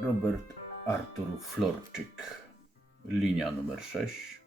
Robert Artur Florczyk. Linia numer 6.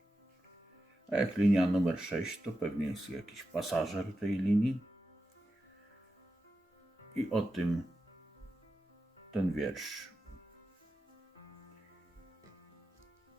A jak linia numer 6, to pewnie jest jakiś pasażer tej linii. I o tym ten wiersz.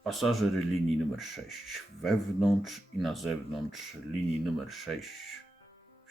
Pasażer linii numer 6. Wewnątrz i na zewnątrz linii numer 6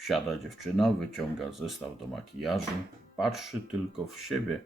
wsiada dziewczyna, wyciąga zestaw do makijażu, patrzy tylko w siebie,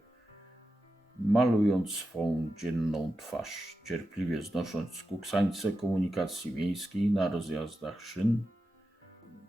malując swą dzienną twarz, cierpliwie znosząc kuksańce komunikacji miejskiej na rozjazdach szyn.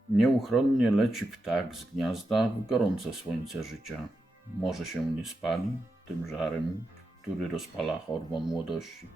Nieuchronnie leci ptak z gniazda w gorące słońce życia. Może się nie spali tym żarem, który rozpala hormon młodości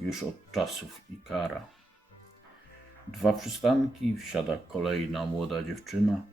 już od czasów Ikara. Dwa przystanki, wsiada kolejna młoda dziewczyna.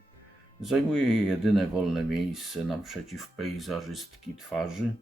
Zajmuje jej jedyne wolne miejsce naprzeciw pejzażystki twarzy.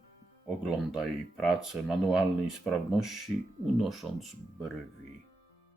Ogląda jej pracę manualnej sprawności, unosząc brwi.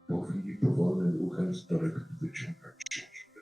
Po chwili powolnym ruchem z torebki wyciąga książkę.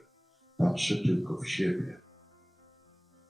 Patrzy tylko w siebie.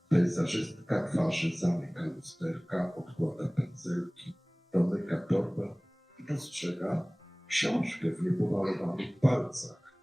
Pejzażystka twarzy zamyka lusterka, odkłada pędzelki, domyka torbę i dostrzega książkę w niepomalowanych palcach.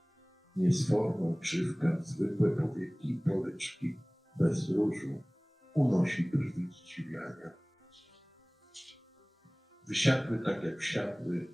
Niesforną krzywkę, zwykłe powieki i polyczki, bez różu, unosi brwi zdziwiania. Wysiadły tak jak wsiadły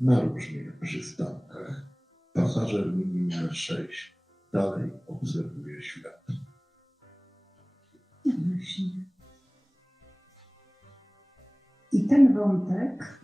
na różnych przystankach. Pasażer linii numer 6 dalej obserwuje świat. No. I ten wątek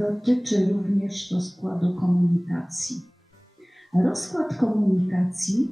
dotyczy również rozkładu komunikacji. Rozkład komunikacji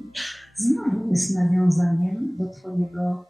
znowu jest nawiązaniem do Twojego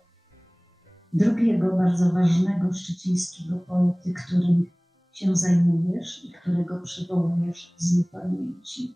drugiego bardzo ważnego szczecińskiego poety, którym się zajmujesz i którego przywołujesz z niepamięci.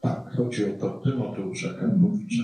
Tak, chodzi o to Tymoteusza Karpowicza,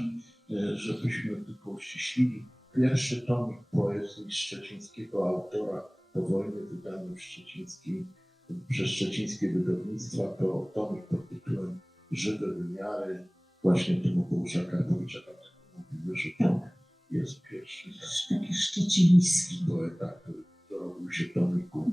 e, żebyśmy tylko uściślili. Pierwszy tomik poezji szczecińskiego autora po wojnie wydany w szczecińskim, przez szczecińskie wydawnictwa to tomik pod tytułem Żywe wymiary właśnie Tymoteusza Karpowicza. Dlatego mówimy, że to jest pierwszy Taki szczeciński. poeta, który dorobił się tomiku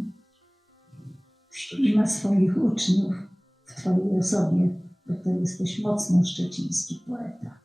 ma swoich uczniów w Twojej osobie, bo to jesteś mocno szczeciński poeta.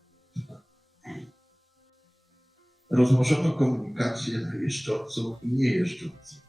Rozłożono komunikację na jeżdżącą i niejeżdżącą.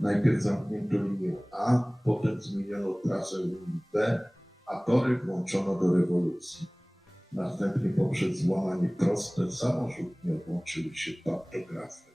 Najpierw zamknięto linię A, potem zmieniono trasę linii B, a tory włączono do rewolucji. Następnie poprzez złamanie proste samorzutnie odłączyły się pantografy.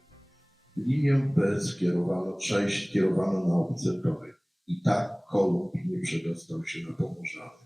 Linię B skierowano, część skierowano na obce tory. I tak Kolumb nie przedostał się na Pomorzany.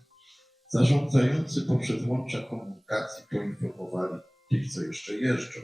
Zarządzający poprzez łącza komunikacji poinformowali tych, co jeszcze jeżdżą,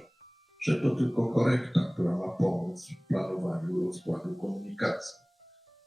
że to tylko korekta, która ma pomóc w planowaniu rozkładu komunikacji.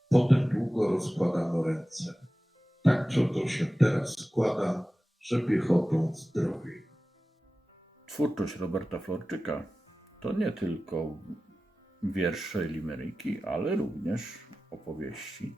Potem długo rozkładano ręce. Tak to, to się teraz składa, że piechotą zdrowiej. Twórczość Roberta Florczyka to nie tylko wiersze i limeryki, ale również opowieści.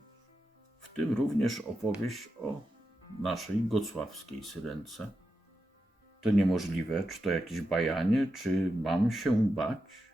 W tym również opowieść o naszej gocławskiej syrence. To niemożliwe, czy to jakieś bajanie, czy mam się bać?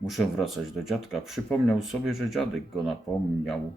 Muszę wracać do dziadka. Przypomniał sobie, że dziadek go napomniał,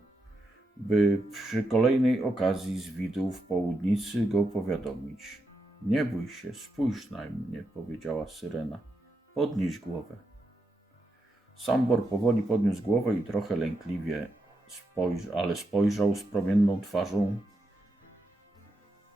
by przy kolejnej okazji z widu w południcy go powiadomić. Nie bój się, spójrz na mnie, powiedziała syrena. Podnieś głowę. Sambor powoli podniósł głowę i trochę lękliwie, spojrz, ale spojrzał z promienną twarzą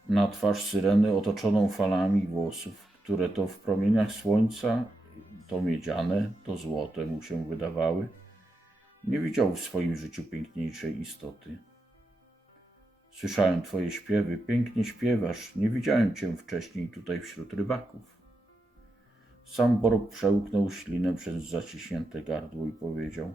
na twarz syreny otoczoną falami włosów, które to w promieniach słońca, to miedziane, to złote mu się wydawały. Nie widział w swoim życiu piękniejszej istoty. Słyszałem twoje śpiewy, pięknie śpiewasz, nie widziałem cię wcześniej tutaj wśród rybaków. Sam Bor przełknął ślinę przez zaciśnięte gardło i powiedział: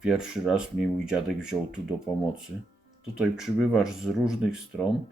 Pierwszy raz mnie mój dziadek wziął tu do pomocy. Tutaj przybywasz z różnych stron,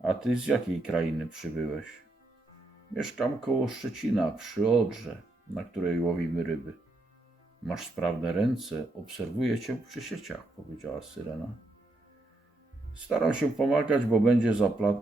a ty z jakiej krainy przybyłeś? Mieszkam koło Szczecina, przy Odrze, na której łowimy ryby. Masz sprawne ręce, obserwuję cię przy sieciach, powiedziała syrena. Staram się pomagać, bo będzie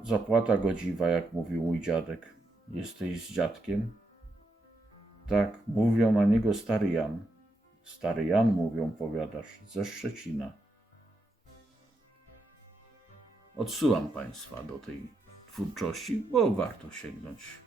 zapłata godziwa, jak mówił mój dziadek. Jesteś z dziadkiem? Tak, mówią na niego stary Jan. Stary Jan, mówią, powiadasz, ze Szczecina. Odsyłam Państwa do tej twórczości, bo warto sięgnąć.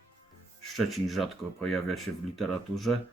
Szczecin rzadko pojawia się w literaturze,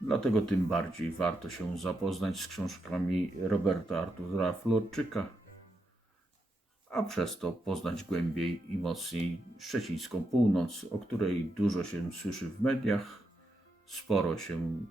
dlatego tym bardziej warto się zapoznać z książkami Roberta Artura Florczyka, a przez to poznać głębiej i mocniej szczecińską północ, o której dużo się słyszy w mediach, sporo się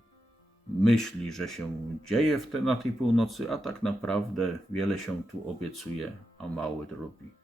myśli, że się dzieje w te, na tej północy, a tak naprawdę wiele się tu obiecuje, a mało robi.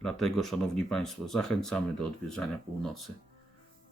Dlatego, Szanowni Państwo, zachęcamy do odwiedzania północy.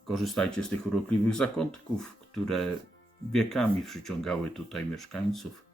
Korzystajcie z tych urokliwych zakątków, które wiekami przyciągały tutaj mieszkańców.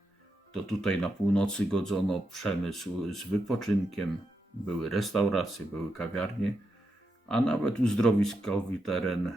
To tutaj na północy godzono przemysł z wypoczynkiem, były restauracje, były kawiarnie, a nawet uzdrowiskowy teren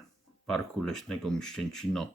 Parku Leśnego Mścięcino,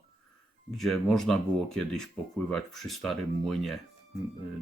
gdzie można było kiedyś popływać przy starym młynie y,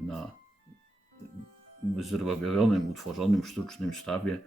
na zrobionym, utworzonym sztucznym stawie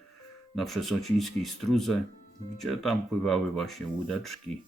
na Przesocińskiej Strudze, gdzie tam pływały właśnie łódeczki,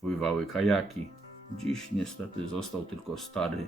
pływały kajaki. Dziś niestety został tylko stary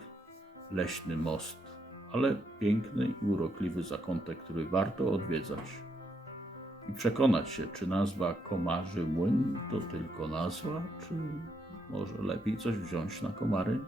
leśny most, ale piękny i urokliwy zakątek, który warto odwiedzać i przekonać się, czy nazwa Komarzy Młyn to tylko nazwa, czy może lepiej coś wziąć na komary?